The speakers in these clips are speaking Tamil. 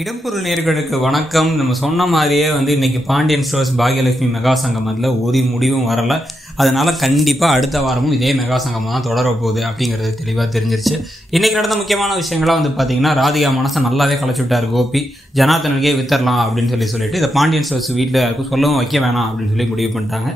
இடம்பொருள் நேர்களுக்கு வணக்கம். நம்ம சொன்ன மாதிரியே வந்து இன்னைக்கு பாண்டியன் ஸ்டோர்ஸ் பாகியலட்சுமி மெகா சங்கமத்தில் ஒரு முடிவும் வரல. அதனால கண்டிப்பாக அடுத்த வாரமும் இதே மெகா சங்கம் தான் தொடர போகுது அப்படிங்கிறது தெளிவாக தெரிஞ்சிருச்சு. இன்னைக்கு நடந்த முக்கியமான விஷயங்களாக வந்து பார்த்தீங்கன்னா ராதிகா மனசை நல்லாவே களைச்சுட்டார் கோபி. ஜனாதனுக்கே வித்தரலாம் அப்படின்னு சொல்லி சொல்லிட்டு இதை பாண்டியன் ஸ்டோர்ஸ் வீட்டில் யாருக்கும் சொல்லவும் வைக்க வேணாம் அப்படின்னு சொல்லி முடிவு பண்ணிட்டாங்க.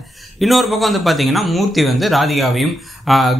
இன்னொரு பக்கம் வந்து பார்த்தீங்கன்னா மூர்த்தி வந்து ராதிகாவையும்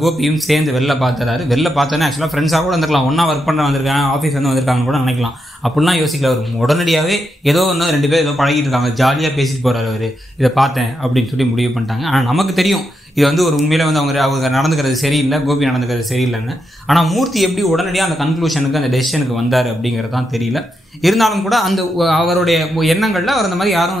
கோபியும் சேர்ந்து வெளில பார்த்துறாரு. வெளில பார்த்தோன்னே ஆக்சுவலாக ஃப்ரெண்ட்ஸாக கூட வந்திருக்கலாம். ஒன்றா ஒர்க் பண்ண வந்திருக்காங்க ஆஃபீஸ் வந்து வந்திருக்காங்கன்னு கூட நினைக்கலாம். அப்படிலாம் யோசிக்கல அவர். உடனடியாகவே ஏதோ ஒன்று ரெண்டு பேர் ஏதோ பழகிட்டு இருக்காங்க ஜாலியாக பேசிட்டு போகிறார் அவர். இதை பார்த்தேன் அப்படின்னு சொல்லி முடிவு பண்ணிட்டாங்க. ஆனால் நமக்கு தெரியும். இது வந்து ஒரு உண்மையில வந்து அவங்க அவங்க நடந்துக்கிறது சரியில்லை கோபி நடந்துக்கிறது சரியில்லைன்னு. ஆனால் மூர்த்தி எப்படி உடனடியாக அந்த கன்க்ளூஷனுக்கு அந்த டெசிஷனுக்கு வந்தார் அப்படிங்கிறது தான் தெரியல. இருந்தாலும் கூட அந்த அவருடைய எண்ணங்களில் அவர் அந்த மாதிரி யாரும்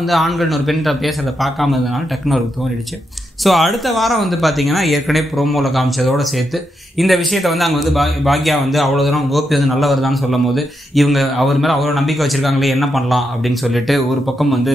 வந்து ஆண்கள்னு ஒரு பெண்கிட்ட பேசுறதை பார்க்காம இருந்தனால டக்குன்னு அவருக்கு தோணிடுச்சு. ஸோ அடுத்த வாரம் வந்து பார்த்தீங்கன்னா ஏற்கனவே ப்ரோமோவில் காமிச்சதோடு சேர்த்து இந்த விஷயத்தை வந்து அங்கே வந்து பா- பாக்யா வந்து அவ்வளோ தூரம் கோபி வந்து நல்லவர் தான் சொல்லும் போது இவங்க அவர் மேலே அவ்வளோ நம்பிக்கை வச்சுருக்காங்களே என்ன பண்ணலாம் அப்படின்னு சொல்லிட்டு ஒரு பக்கம் வந்து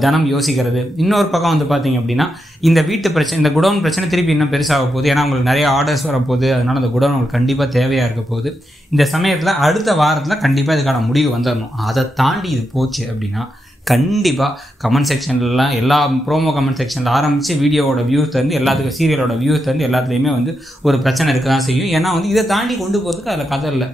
தனம் யோசிக்கிறது. இன்னொரு பக்கம் வந்து பார்த்தீங்க அப்படின்னா இந்த வீட்டு பிரச்சனை இந்த குடோன் பிரச்சனை திருப்பி இன்னும் பெருசாக போகுது. ஏன்னா அவங்களுக்கு நிறைய ஆர்டர்ஸ் வரப்போகுது அதனால அந்த குடோன் அவங்களுக்கு கண்டிப்பாக தேவையாக இருக்க போகுது. இந்த சமயத்தில் அடுத்த வாரத்தில் கண்டிப்பாக இதுக்கான முடிவு வந்துடணும் அதை தாண்டி இது போச்சு அப்படின்னா கண்டிப்பாக கமெண்ட் செக்ஷன்லாம் எல்லா ப்ரோமோ கமெண்ட் செக்ஷனில் ஆரம்பித்து வீடியோவோட வியூஸ் தந்து எல்லாத்துக்கும் சீரியலோட வியூஸ் தந்து எல்லாத்துலேயுமே வந்து ஒரு பிரச்சனை இருக்க தான் செய்யும். ஏன்னா வந்து இதை தாண்டி கொண்டு போகிறதுக்கு அதில் கதை இல்லை.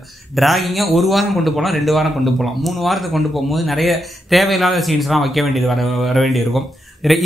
டிராகிங்கை ஒரு வாரம் கொண்டு போகலாம் ரெண்டு வாரம் கொண்டு போகலாம் மூணு வாரத்துக்கு கொண்டு போகும்போது நிறைய தேவையில்லாத சீன்ஸ்லாம் வைக்க வேண்டியது வர வர வேண்டியிருக்கும்.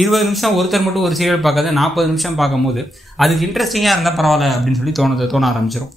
இருபது நிமிஷம் ஒருத்தர் மட்டும் ஒரு சீரியல் பார்க்காத நாற்பது நிமிஷம் பார்க்கும்போது அதுக்கு இன்ட்ரெஸ்டிங்காக இருந்தால் பரவாயில்ல அப்படின்னு சொல்லி தோண தோண ஆரம்பிச்சிடும்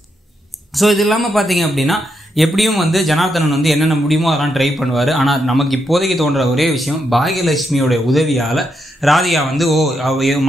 ஸோ இது இல்லாமல் பார்த்தீங்க அப்படின்னா எப்படியும் வந்து ஜனார்தனன் வந்து என்னென்ன முடியுமோ அதெல்லாம் ட்ரை பண்ணுவார். ஆனால் நமக்கு இப்போதைக்கு தோன்ற ஒரே விஷயம் பாகியலட்சுமியோட உதவியால் ராதிகா வந்து ஓ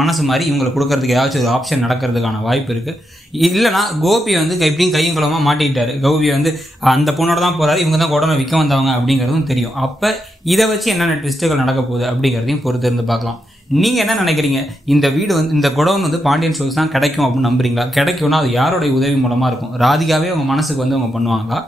மனசு மாதிரி இவங்களை கொடுக்கறதுக்கு ஏதாச்சும் ஒரு ஆப்ஷன் நடக்கிறதுக்கான வாய்ப்பு இருக்குது இல்லைனா கோபி வந்து எப்படியும் கையும் குளமாக மாட்டிக்கிட்டாரு. கோபி வந்து அந்த பொண்ணோட தான் போகிறாரு இவங்க தான் உடனே விற்க வந்தவங்க அப்படிங்கிறதும் தெரியும். அப்போ இதை வச்சு என்னென்ன ட்விஸ்ட்டுகள் நடக்க போகுது அப்படிங்கிறதையும் பொறுத்து இருந்து பார்க்கலாம். நீங்கள் என்ன நினைக்கிறீங்க? இந்த வீடு வந்து இந்த குடோன் வந்து பாண்டியன் ஷோஸ் தான் கிடைக்கும் அப்படின்னு நம்புறீங்களா? கிடைக்கும்னா அது யாருடைய உதவி மூலமாக இருக்கும்? ராதிகாவே அவங்க மனசுக்கு வந்து அவங்க பண்ணுவாங்களா?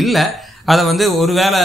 இல்லை அதை வந்து ஒருவேளை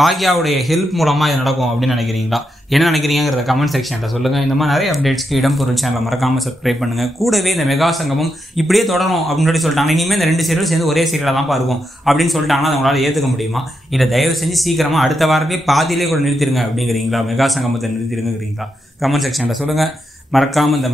பாக்யாவுடைய ஹெல்ப் மூலமாக இது நடக்கும் அப்படின்னு நினைக்கிறீங்களா? என்ன நினைக்கிறீங்கிறத கமெண்ட் செக்ஷனில் சொல்லுங்கள் இந்த மாதிரி நிறைய அப்டேட்ஸ்க்கு இடம் பொருள் சேனலை மறக்காமல் சப்ஸ்கிரைப் பண்ணுங்கள் கூடவே இந்த மெகா சங்கமும் இப்படியே தொடரும் அப்படின்னு சொல்லி சொல்லிட்டாங்க. இனிமேல் இந்த ரெண்டு சீரியலும் சேர்ந்து ஒரே சீரியலாக தான் இருக்கும் அப்படின்னு சொல்லிட்டாங்கன்னா அதை உங்களால் ஏற்றுக்க முடியுமா? இல்லை தயவு செஞ்சு சீக்கிரமாக அடுத்த வாரமே பாதியிலே கூட நிறுத்திடுங்க அப்படிங்கிறீங்களா? மெகா சங்கமத்தை நிறுத்திடுங்கிறீங்களா கமெண்ட் செக்ஷனில் சொல்லுங்கள் மறக்காமல் இந்த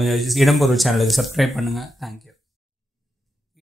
இடம்பொருள் சேனலுக்கு சப்ஸ்கிரைப் பண்ணுங்கள் தேங்க்யூ